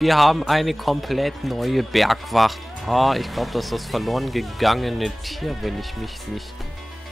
Wir haben eine komplett neue Bergwacht. Ah, ich glaube, das ist das verloren gegangene Tier, wenn ich mich nicht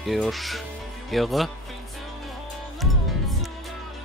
irsch irre.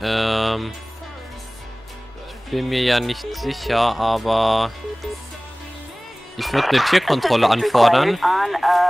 Ähm, ich bin mir ja nicht sicher, aber ich würde eine Tierkontrolle anfordern,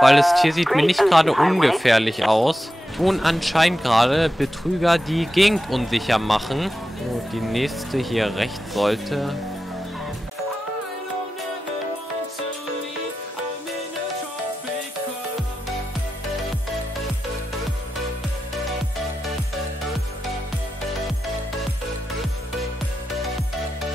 weil das Tier sieht mir nicht gerade ungefährlich aus. Tun anscheinend gerade Betrüger die Gegend unsicher machen. Oh, die nächste hier rechts sollte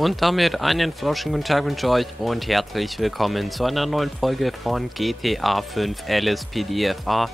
Und damit einen flauschen guten Tag wünsche euch und herzlich willkommen zu einer neuen Folge von GTA 5 LSPDFA.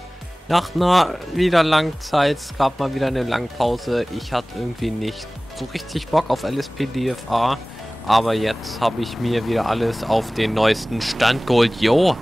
Nach einer wieder langen Zeit, es gab mal wieder eine lange Pause. Ich hatte irgendwie nicht so richtig Bock auf LSPDFA. Aber jetzt habe ich mir wieder alles auf den neuesten Stand geholt. Jo!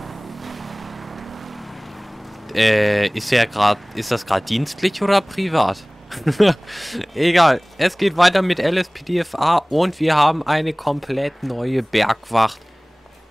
Äh, ist ja gerade, ist das gerade dienstlich oder privat? Egal, es geht weiter mit LSPDFA und wir haben eine komplett neue Bergwacht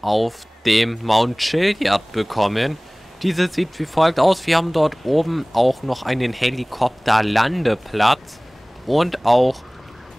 auf dem Mount Chiliad bekommen. Diese sieht wie folgt aus. Wir haben dort oben auch noch einen Helikopterlandeplatz und auch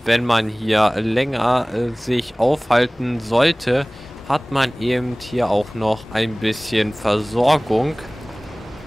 wenn man hier länger äh, sich aufhalten sollte, hat man eben hier auch noch ein bisschen Versorgung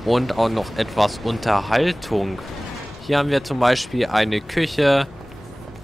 und auch noch etwas Unterhaltung. Hier haben wir zum Beispiel eine Küche.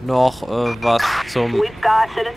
Noch äh, was zum...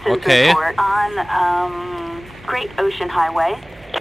Okay.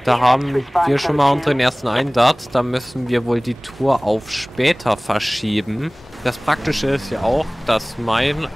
Da haben wir schon mal unseren ersten Einsatz. Da müssen wir wohl die Tour auf später verschieben. Das Praktische ist ja auch, dass mein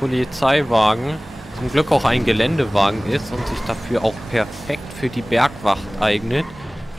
Polizeiwagen zum Glück auch ein Geländewagen ist und sich dafür auch perfekt für die Bergwacht eignet.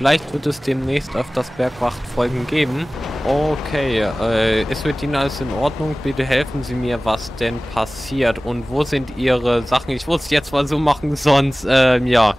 Vielleicht wird es demnächst öfters Bergwachtfolgen geben. Okay, äh, ist mit Ihnen alles in Ordnung? Bitte helfen Sie mir, was denn passiert und wo sind Ihre Sachen? Ich muss es jetzt mal so machen, sonst, ähm, ja.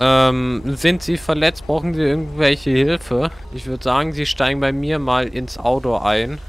Ähm, sind Sie verletzt? Brauchen Sie irgendwelche Hilfe? Ich würde sagen, Sie steigen bei mir mal ins Auto ein.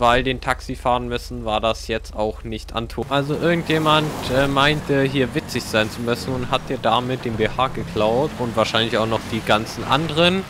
Weil den Taxi fahren müssen, war das jetzt auch nicht antun. Also irgendjemand äh, meinte hier witzig sein zu müssen und hat dir damit den BH geklaut und wahrscheinlich auch noch die ganzen anderen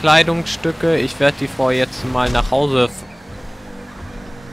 Kleidungsstücke. Ich werde die Frau jetzt mal nach Hause...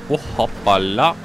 Oh, hoppala.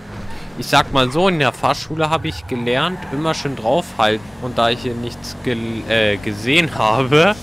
Ich sag mal so, in der Fahrschule habe ich gelernt, immer schön draufhalten. Und da ich hier nichts ge äh, gesehen habe,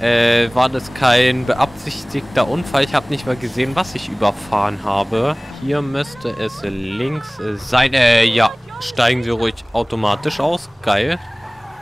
äh, war das kein beabsichtigter Unfall. Ich habe nicht mal gesehen, was ich überfahren habe. Hier müsste es links äh, sein. Äh, ja. Steigen Sie ruhig automatisch aus. Geil.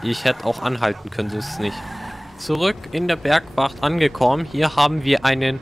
Ich hätte auch anhalten können, so ist es nicht. Zurück in der Bergwacht angekommen. Hier haben wir einen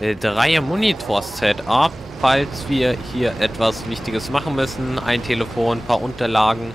äh, Dreier-Monitor-Setup. Falls wir hier etwas Wichtiges machen müssen. Ein Telefon, ein paar Unterlagen.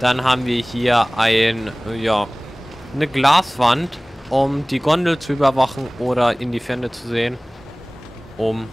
Dann haben wir hier ein, äh, ja, eine Glaswand um die Gondel zu überwachen oder in die Ferne zu sehen, um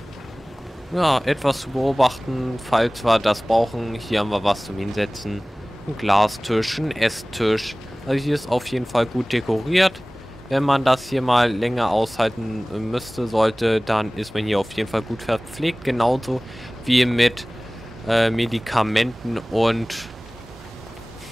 ja, etwas zu beobachten, falls wir das brauchen. Hier haben wir was zum Hinsetzen. Ein Glastisch, ein Esstisch. Also hier ist auf jeden Fall gut dekoriert. Wenn man das hier mal länger aushalten müsste, sollte, dann ist man hier auf jeden Fall gut verpflegt. Genauso wie mit äh, Medikamenten und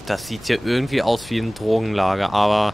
das sieht ja irgendwie aus wie ein Drogenlager, aber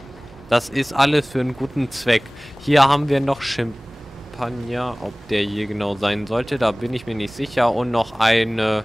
das ist alles für einen guten Zweck. Hier haben wir noch Champagner, ob der hier genau sein sollte, da bin ich mir nicht sicher. Und noch eine,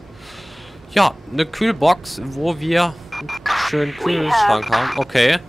ja, eine Kühlbox, wo wir einen schönen Kühlschrank haben. Okay.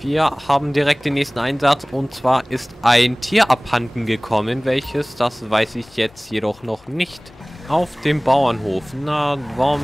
Wir haben direkt den nächsten Einsatz und zwar ist ein Tier abhanden gekommen, welches, das weiß ich jetzt jedoch noch nicht. Auf dem Bauernhof. Na, warum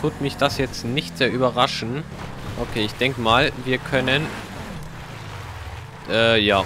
tut mich das jetzt nicht sehr überraschen? Okay, ich denke mal, wir können äh, ja.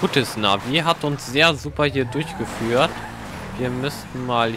Gutes Navi hat uns sehr super hier durchgeführt. Wir müssten mal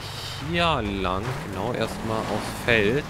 hier lang. Genau, erstmal aufs Feld.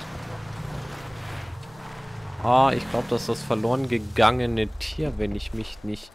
Ah, ich glaube, das ist das verloren gegangene Tier, wenn ich mich nicht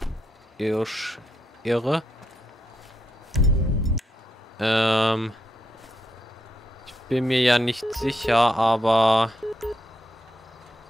irsch irre. Ähm, ich bin mir ja nicht sicher, aber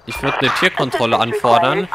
Ich würde eine Tierkontrolle anfordern,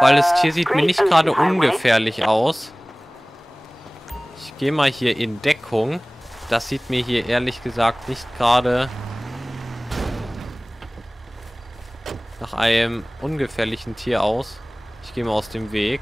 weil das Tier sieht mir nicht gerade ungefährlich aus. Ich gehe mal hier in Deckung. Das sieht mir hier ehrlich gesagt nicht gerade nach einem ungefährlichen Tier aus. Ich gehe mal aus dem Weg.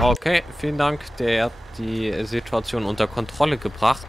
Okay, vielen Dank. Der hat die Situation unter Kontrolle gebracht.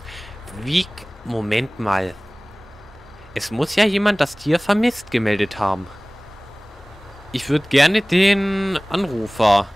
Wie... Moment mal. Es muss ja jemand das Tier vermisst gemeldet haben. Ich würde gerne den Anrufer...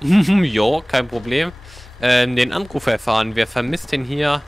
jo, kein Problem. Ähm, den Anrufer erfahren. Wer vermisst denn hier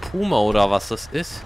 Puma oder was das ist?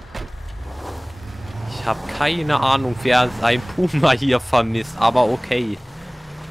Ich habe keine Ahnung, wer sein Puma hier vermisst. Aber okay.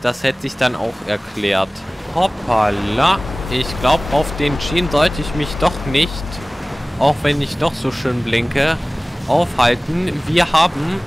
Das hätte sich dann auch erklärt. Hoppala. Ich glaube, auf den Schienen sollte ich mich doch nicht auch wenn ich doch so schön blinke, aufhalten. Wir haben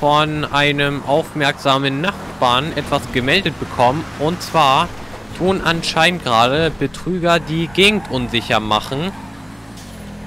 von einem aufmerksamen Nachbarn etwas gemeldet bekommen. Und zwar tun anscheinend gerade Betrüger die Gegend unsicher machen.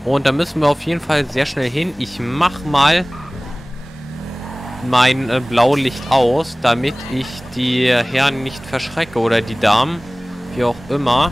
Und da müssen wir auf jeden Fall sehr schnell hin. Ich mache mal mein äh, Blaulicht aus, damit ich die Herren nicht verschrecke oder die Damen, wie auch immer.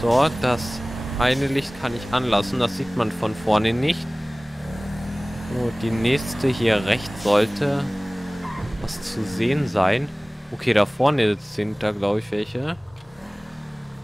So, das eine Licht kann ich anlassen. Das sieht man von vorne nicht. So, die nächste hier rechts sollte was zu sehen sein. Okay, da vorne sind da, glaube ich, welche.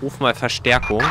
Ruf mal Verstärkung.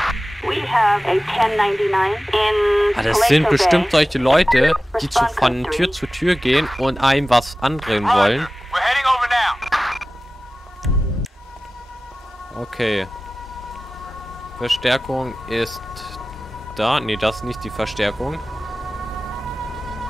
Ah, das sind bestimmt solche Leute, die zu, von Tür zu Tür gehen und einem was andrehen wollen. Okay. Verstärkung ist da. Ne, das ist nicht die Verstärkung.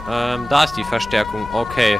Ähm, da ist die Verstärkung. Okay.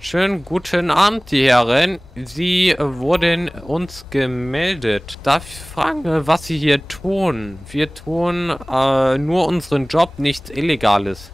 Schönen guten Abend, die Herren. Sie wurden uns gemeldet. Darf ich fragen, was Sie hier tun? Wir tun äh, nur unseren Job, nichts Illegales.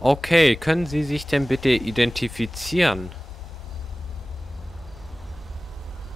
Okay, können Sie sich denn bitte identifizieren?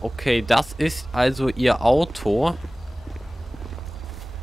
Okay, das ist also Ihr Auto.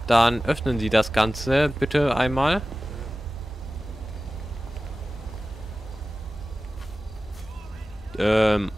Dann öffnen Sie das Ganze bitte einmal. Ähm.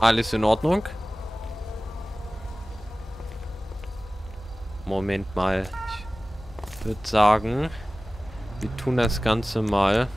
Alles in Ordnung? Moment mal. Ich würde sagen, wir tun das Ganze mal.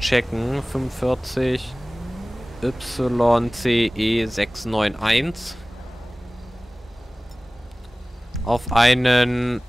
Checken. 45. YCE691 auf einen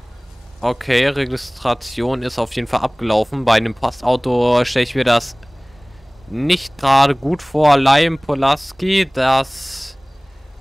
Okay, Registration ist auf jeden Fall abgelaufen. Bei einem Postauto stelle ich mir das nicht gerade gut vor. Lion Polaski, das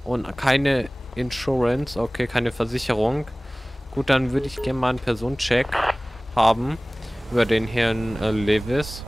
und keine Insurance, okay, keine Versicherung. Gut, dann würde ich gerne mal einen Personencheck haben über den Herrn äh, Lewis.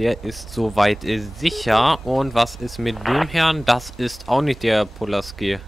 Der ist soweit äh, sicher. Und was ist mit dem Herrn? Das ist auch nicht der Polaski.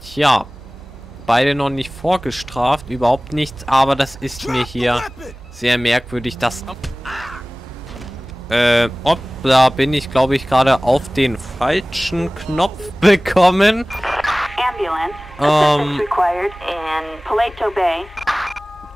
Tja. Beide noch nicht vorgestraft. Überhaupt nichts. Aber das ist mir hier sehr merkwürdig. Das... Äh, ob, da bin ich, glaube ich, gerade auf den falschen Knopf bekommen. Ähm,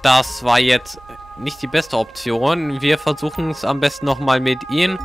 das war jetzt nicht die beste Option. Wir versuchen es am besten nochmal mit ihm.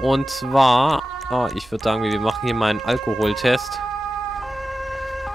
Und zwar... Oh, ich würde sagen, wir machen hier mal einen Alkoholtest.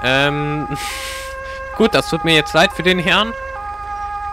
Ähm... Gut, das tut mir jetzt leid für den Herrn.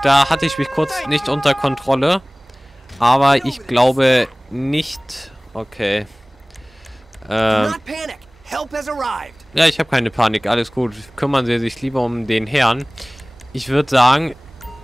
Da hatte ich mich kurz nicht unter Kontrolle. Aber ich glaube nicht... Okay. Ähm... Ja, ich habe keine Panik. Alles gut. Kümmern Sie sich lieber um den Herrn. Ich würde sagen,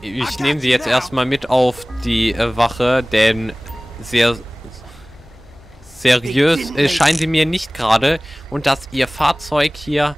ich nehme sie jetzt erstmal mit auf die äh, Wache, denn sehr seriös äh, scheinen sie mir nicht gerade. Und dass ihr Fahrzeug hier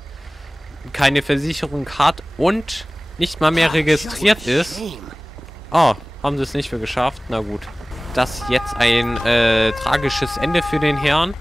keine Versicherung hat und nicht mal mehr registriert ist. Oh, haben sie es nicht für geschafft? Na gut. Das jetzt ein äh, tragisches Ende für den Herrn.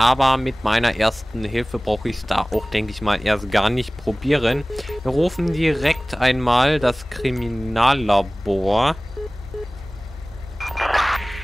Aber mit meiner ersten Hilfe brauche ich es da auch, denke ich mal, erst gar nicht probieren. Wir rufen direkt einmal das Kriminallabor.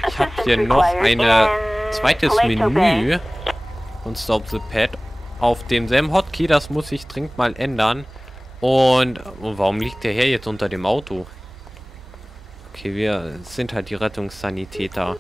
Ich habe hier noch ein zweites Menü. Und Stop the Pad. auf demselben Hotkey. Das muss ich dringend mal ändern. Und, warum liegt der her jetzt unter dem Auto? Okay, wir sind halt die Rettungssanitäter.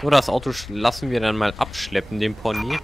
So, das Auto lassen wir dann mal abschleppen, den Pony.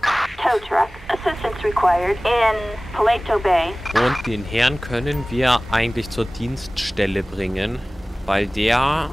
Und den Herrn können wir eigentlich zur Dienststelle bringen, weil der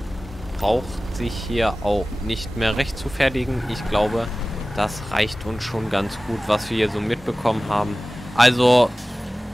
braucht sich hier auch nicht mehr recht zu fertigen. Ich glaube, das reicht uns schon ganz gut, was wir hier so mitbekommen haben. Also,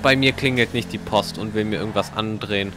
bei mir klingelt nicht die Post und will mir irgendwas andrehen.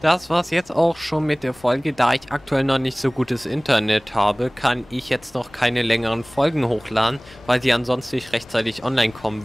Das war's jetzt auch schon mit der Folge. Da ich aktuell noch nicht so gutes Internet habe, kann ich jetzt noch keine längeren Folgen hochladen, weil sie ansonsten nicht rechtzeitig online kommen,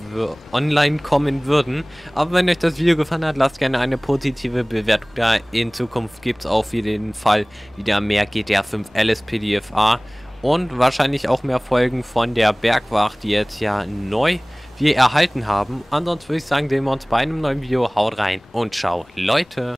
online kommen würden. Aber wenn euch das Video gefallen hat, lasst gerne eine positive Bewertung da. In Zukunft gibt es auf jeden Fall wieder mehr GTA 5 LSPDFA und wahrscheinlich auch mehr Folgen von der Bergwacht, die jetzt ja neu wir erhalten haben. Ansonsten würde ich sagen, sehen wir uns bei einem neuen Video. Haut rein und ciao, Leute.